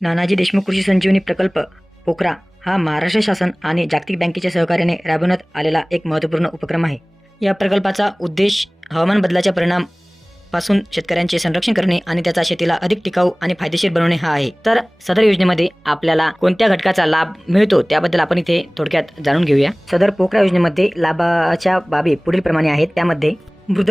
नानाजी देशमुख कृषी संजीवनी प्रकल्प पोखरा हा महाराष्ट्र शासन आणि जागतिक बँकेच्या सहकार्याने राबवण्यात आलेला एक महत्त्वपूर्ण उपक्रम आहे. या प्रकल्पाचा उद्देश हवामान बदलाच्या परिणामपासून शेतकऱ्यांचे संरक्षण करणे आणि त्याचा शेतीला अधिक टिकाऊ आणि फायदेशीर बनवणे हा आहे. तर सदर योजनेमध्ये आपल्याला कोणत्या घटकाचा लाभ मिळतो त्याबद्दल आपण इथे थोडक्यात जाणून घेऊया. सदर पोखरा योजनेमध्ये लाभाच्या बाबी पुढील प्रमाणे आहेत. त्यामध्ये मृद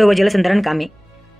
व जलसंधारण कामे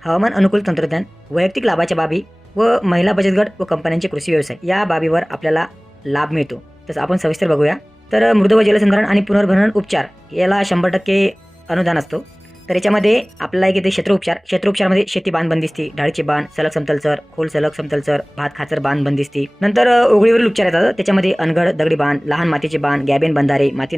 हवामान अनुकूल तंत्रज्ञान वैयक्तिक लाभाच्या बाबी व महिला बचत गट व कंपन्यांचे कृषी व्यवसाय या बाबीवर आपल्याला लाभ मिळतो. तसं आपण सविस्तर बघूया. तर मृद व जलसंधारण आणि पुनर्भरण उपचार याला शंभर टक्के अनुदान असतो. तर याच्यामध्ये आपल्याला एक येते क्षेत्रोपचार क्षेत्रोपचारमध्ये शेती बांध बंदिस्ती ढाळीचे बाण सलग समतलचर खोल सलग समतलचर भात खाचर बांध बंदिस्ती नंतर ओघळीवरील उपचार येतात. त्याच्यामध्ये अनगड दगडी बांध लहान मातीचे बांध गॅबेन बंधारे माती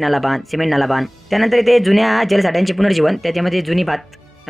नाला बांध सिमेंट नाला बांध त्यानंतर इथे जुन्या जलसाठ्यांचे पुनर्जीवन. त्याच्यामध्ये जुनी भात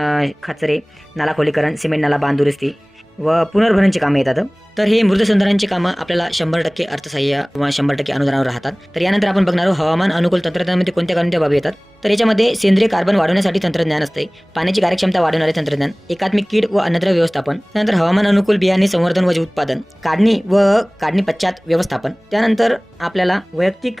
खाचरे नाला खोलीकरण सिमेंट नाला बांध दुरुस्ती व पुनर्भरणची कामं येतात. तर हे मृदसंधारणांची कामं आपल्याला शंभर टक्के अर्थसहाय्य किंवा शंभर टक्के अनुदानावर राहतात. तर यानंतर आपण बघणार आहोत हवामान अनुकूल तंत्रज्ञानामध्ये कोणत्या कोणत्या बाबी येतात. तर याच्यामध्ये सेंद्रिय कार्बन वाढवण्यासाठी तंत्रज्ञान असते. पाण्याची कार्यक्षमता वाढवणारे तंत्रज्ञान एकात्मिक कीड व अन्नद्र व्यवस्थापन त्यानंतर हवामान अनुकूल बियाणे संवर्धन व उत्पादन काढणी व काढणी पश्चात व्यवस्थापन त्यानंतर आपल्याला वैयक्तिक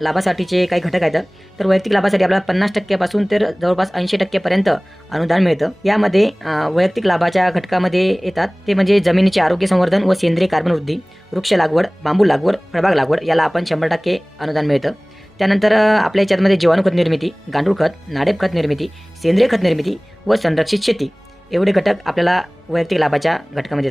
लाभासाठीचे काही घटक आहेत. तर वैयक्तिक लाभासाठी आपल्याला पन्नास टक्क्यापासून तर जवळपास ऐंशी टक्केपर्यंत अनुदान मिळतं. यामध्ये वैयक्तिक लाभाच्या घटकामध्ये येतात. ते म्हणजे जमिनीचे आरोग्य संवर्धन व सेंद्रिय कार्बन वृद्धी वृक्ष लागवड बांबू लागवड फळबाग लागवड याला आपण शंभर टक्के अनुदान मिळतं. त्यानंतर आपल्या याच्यामध्ये जीवाणू खत निर्मिती गांडूळ खत नाडेप खत निर्मिती सेंद्रिय खत निर्मिती व संरक्षित शेती. एवढे घटक आपल्याला वैयक्तिक लाभाच्या घटकामध्ये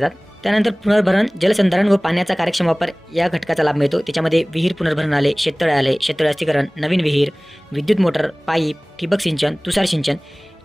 येतात. त्यानंतर पुनर्भरण जलसंधारण व पाण्याचा कार्यक्षम वापर या घटकाचा लाभ मिळतो. त्याच्यामध्ये विहीर पुनर्भरण आले शेततळे आले शेततळे अस्थिकरण नवीन विहीर विद्युत मोटर पाईप ठिबक सिंचन तुषार सिंचन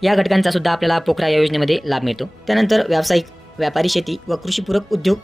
या घटकांचा सुद्धा आपल्याला पोखरा या योजनेमध्ये लाभ मिळतो. त्यानंतर व्यावसायिक व्यापारी शेती व कृषीपूरक उद्योग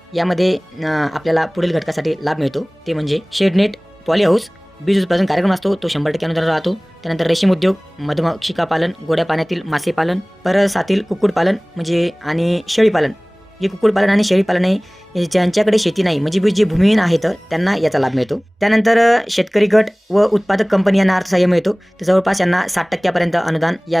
यामध्ये आपल्याला पुढील घटकासाठी लाभ मिळतो. ते म्हणजे शेडनेट पॉली हाऊस बीज उत्पादन कार्यक्रम असतो तो शंभर टक्के अनुदान राहतो. त्यानंतर रेशीम उद्योग मधमाक्षिका पालन गोड्या पाण्यातील मासे पालन परसातील कुक्कुटपालन म्हणजे आणि शेळीपालन हे कुक्कुटपालन आणि शेळीपालन आहे ज्यांच्याकडे शेती नाही म्हणजे जे भूमिहीन आहेत त्यांना याचा लाभ मिळतो. त्यानंतर शेतकरी गट व उत्पादक कंपनी यांना अर्थसहाय्य मिळतो. तर जवळपास यांना साठ टक्क्यापर्यंत अनुदान या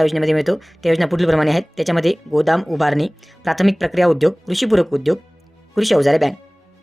योजनेमध्ये मिळतो. त्या योजना पुढीलप्रमाणे आहेत. त्याच्यामध्ये गोदाम उभारणी प्राथमिक प्रक्रिया उद्योग कृषीपूरक उद्योग कृषी अवजारे बँक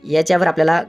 याच्यावर आपल्याला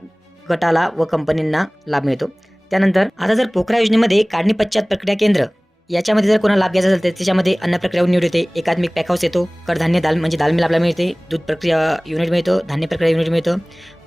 गटाला व कंपनींना लाभ मिळतो. त्यानंतर आता जर पोखरा योजनेमध्ये काढणी पश्चात प्रक्रिया केंद्र याच्यामध्ये जर कोणाला लाभ घ्यायचा असेल तर त्याच्यामध्ये अन्न प्रक्रिया युनिट येते एकात्मिक पॅक हाऊस येतो कडधान्य दाल म्हणजे दाल मिल आपल्याला मिळते दूध प्रक्रिया युनिट मिळतो धान्य प्रक्रिया युनिट मिळतं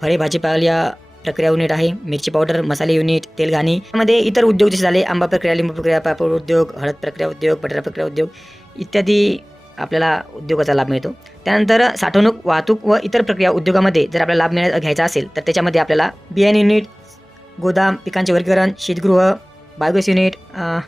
फळे भाजीपाला प्रक्रिया युनिट आहे मिरची पावडर मसाले युनिट तेल घाणी. यामध्ये इतर उद्योग जसे झाले आंबा प्रक्रिया लिंबू प्रक्रिया पापड उद्योग हळद प्रक्रिया उद्योग बटाटा प्रक्रिया उद्योग इत्यादी आपल्याला उद्योगाचा लाभ मिळतो. त्यानंतर साठवणूक वाहतूक व इतर प्रक्रिया उद्योगामध्ये जर आपल्याला लाभ मिळा घ्यायचा असेल तर त्याच्यामध्ये आपल्याला बियाणे युनिट गोदाम पिकांचे वर्गीकरण शीतगृह बायोगॅस युनिट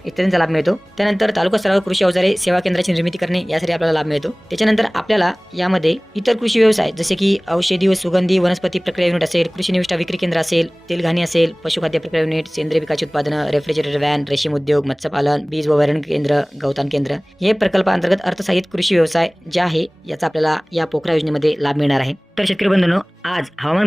इत्यादींचा लाभ मिळतो. त्यानंतर तालुका स्तरावर कृषी अवजारे सेवा केंद्राची निर्मिती करणे यासाठी आपल्याला लाभ मिळतो. त्याच्यानंतर आपल्याला यामध्ये इतर कृषी व्यवसाय जसे की औषधी व सुगंधी वनस्पती प्रक्रिया युनिट असेल कृषी निविष्ठा विक्री केंद्र असेल तेलघाणी असेल पशुखाद्य प्रक्रिया युनिट सेंद्रिय पिकाची उत्पादनं रेफ्रिजरेटर व्हॅन रेशीम उद्योग मत्स्यपालन बीज व वरण केंद्र गवतान केंद्र हे प्रकल्पांतर्गत अर्थसहाय्यित कृषी व्यवसाय जे आहे याचा आपल्याला या पोखरा योजनेमध्ये लाभ मिळणार आहे. तर शेतकरी बंधूंनो आज हवामान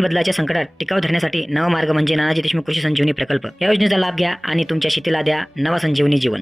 बदलाच्या संकटात टिकाव धरण्यासाठी नवा मार्ग म्हणजे नानाजी देशमुख कृषी संजीवनी प्रकल्प. या योजनेचा लाभ घ्या आणि तुमच्या शेतीला द्या नवा संजीवनी जीवन.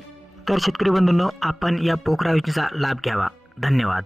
तर शेतकरी बंधूंनो आपण या पोखरा योजनेचा लाभ घ्यावा. धन्यवाद.